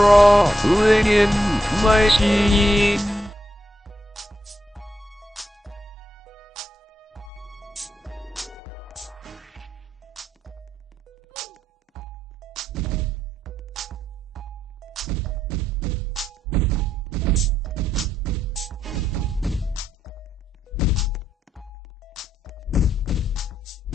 Raw in my.